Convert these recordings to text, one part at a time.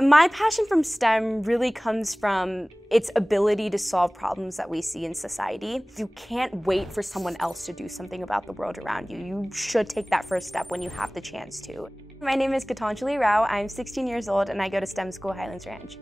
My passion from STEM really comes from its ability to solve problems that we see in society. You can't wait for someone else to do something about the world around you. You should take that first step when you have the chance to. My name is Gitanjali Rao. I'm 16 years old and I go to STEM School Highlands Ranch.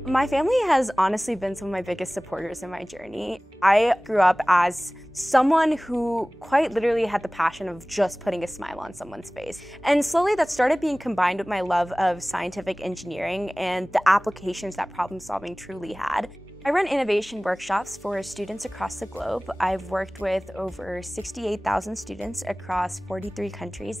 My family has honestly been some of my biggest supporters in my journey. I grew up as someone who quite literally had the passion of just putting a smile on someone's face. And slowly that started being combined with my love of scientific engineering and the applications that problem solving truly had. I run innovation workshops for students across the globe. I've worked with over 68,000 students across 43 countries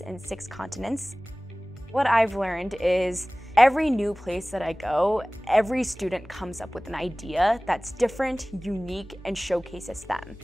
and six continents. What I've learned is Every new place that I go, every student comes up with an idea that's different, unique, and showcases them.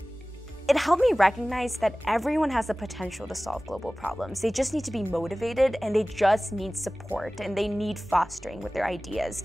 It helped me recognize that everyone has the potential to solve global problems. They just need to be motivated and they just need support and they need fostering with their ideas.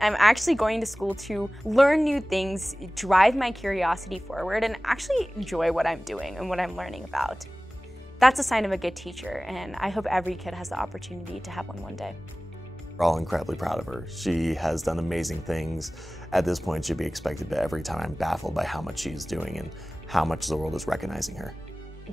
I'm actually going to school to learn new things, drive my curiosity forward, and actually enjoy what I'm doing and what I'm learning about. That's a sign of a good teacher, and I hope every kid has the opportunity to have one one day. We're all incredibly proud of her. She has done amazing things. At this point, she'd be expected to every time I'm baffled by how much she's doing and how much the world is recognizing her.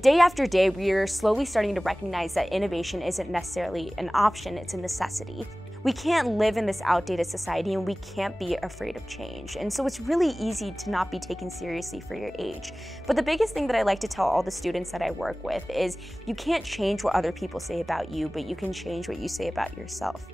Day after day, we are slowly starting to recognize that innovation isn't necessarily an option, it's a necessity. We can't live in this outdated society and we can't be afraid of change. And so it's really easy to not be taken seriously for your age. But the biggest thing that I like to tell all the students that I work with is you can't change what other people say about you, but you can change what you say about yourself.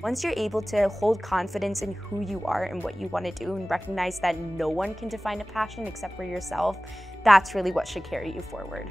Once you're able to hold confidence in who you are and what you want to do and recognize that no one can define a passion except for yourself, that's really what should carry you forward.